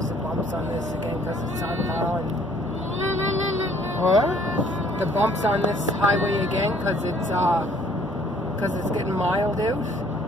notice the bumps on this again because it's on Holland. What? The bumps on this highway again because it's uh because it's getting mild out.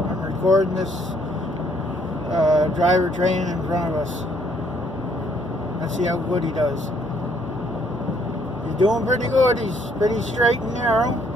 I'm recording this uh, driver training in front of us. Let's see how good he does. He's doing pretty good. He's pretty straight and narrow.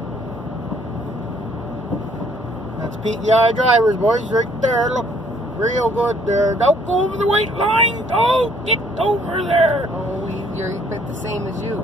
That's PEI drivers, boys, right there. Look, real good there. Don't go over the white line. Don't get over there. Oh, you're a bit the same as you.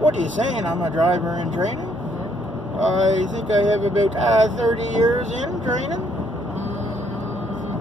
What are you saying? I'm a driver in training. I think I have about uh, 30 years in training.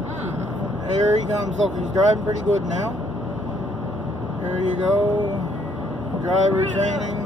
Mhm. There he comes. Look, he's driving pretty good now. There you go. Driver training.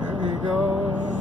There you go.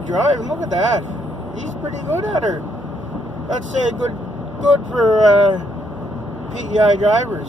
Good driving. Look at that. He's pretty good at her. Let's say good, good for uh, PEI drivers.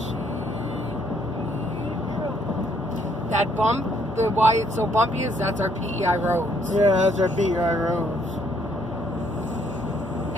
That bump, the why it's so bumpy is that's our PEI roads, Yeah, that's our PEI roads.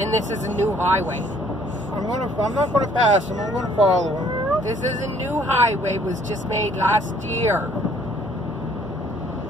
and this is a new highway. I'm gonna. I'm not gonna pass him. I'm gonna follow him. This is a new highway, was just made last year,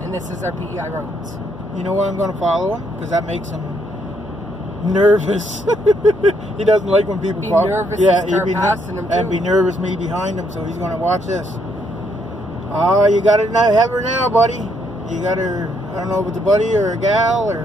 and this is our PEI roads. You know why I'm going to follow him? Because that makes him nervous. he doesn't like when people Be follow. nervous yeah, he'd be ner- passing him, and too. be nervous me behind him. So he's going to watch this. Oh, you got to now have her now, buddy. You got her. I don't know if it's a buddy or a gal or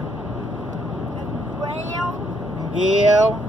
gal.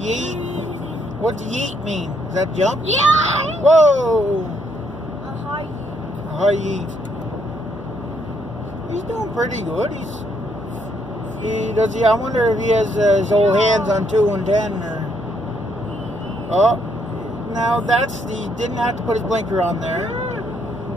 Yeet. What's yeet mean? Does that jump? Yeah! Whoa! Uh-huh. High yeet. He's doing pretty good. He's he does he. I wonder if he has uh, his old hands on two and ten or. Oh, now that's he didn't have to put his blinker on there.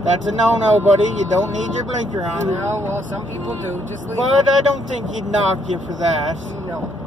That's a no-no, buddy. You don't need your blinker on. No, well, some people do. Just leave But it. I don't think he'd knock you for that. No.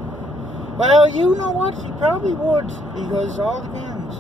Well, you know what? He probably would because all depends.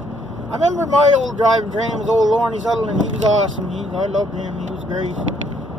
I remember my old driving training was old Lorne Sutherland. He was awesome. He, I loved him. He was great.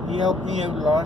He helped me out a lot.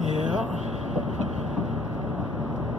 Yeah.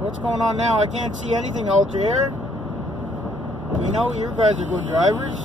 What's going on now? I can't see anything, Altair. We know you guys are good drivers.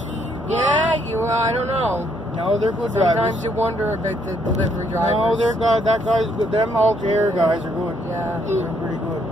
Yeah, you. Uh, I don't know. No, they're good Sometimes drivers. Sometimes you wonder about the delivery drivers. No, they're good. That guy's good. Them Altair guys are good. Yeah. They're pretty good.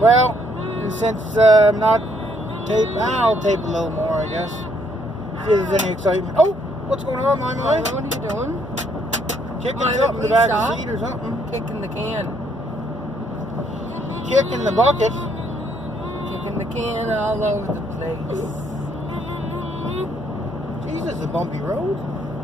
Well, since uh, I'm not tape, I'll tape a little more, I guess. See if there's any excitement. Oh, what's going on, my mind? what are you doing? Kicking Mind something in the back stop. of the seat or something. Kicking the can. Kicking the bucket. Kicking the can all over the place. Jesus, a bumpy road.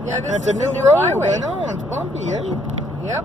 Yeah, this That's is a new, new road. highway. I know, it's bumpy, eh? Yep.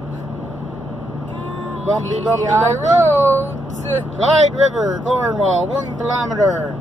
Bumpy, bumpy, PEI bumpy. roads. Clyde River, Cornwall, one kilometer.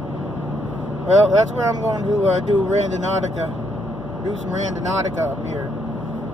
Well, that's where I'm going to uh, do Randonautica. Do some Randonautica up here.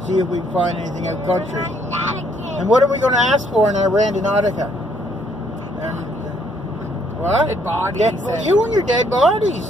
See if we can find anything out country. And what are we going to ask for in our Randonautica? And, uh, what? Dead bodies. Dead, and, you and your dead bodies.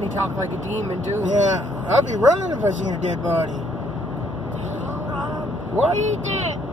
And he talked like a demon, too. Yeah, I'll be running if I see a dead body. What?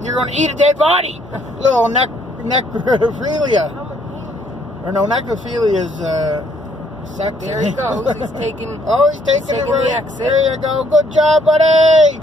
You're going to eat a dead body. Little nec- necrophilia. Or no, necrophilia is uh, sex. There he goes. He's taking. Oh, he's taking, taking it the right. exit. There you go. Good job, buddy.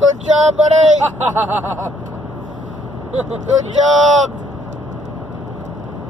Good job, buddy. Good job.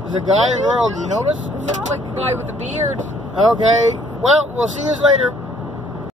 There's a guy or girl? Do you notice? Looks like a guy with a beard. Okay. Well, we'll see you later.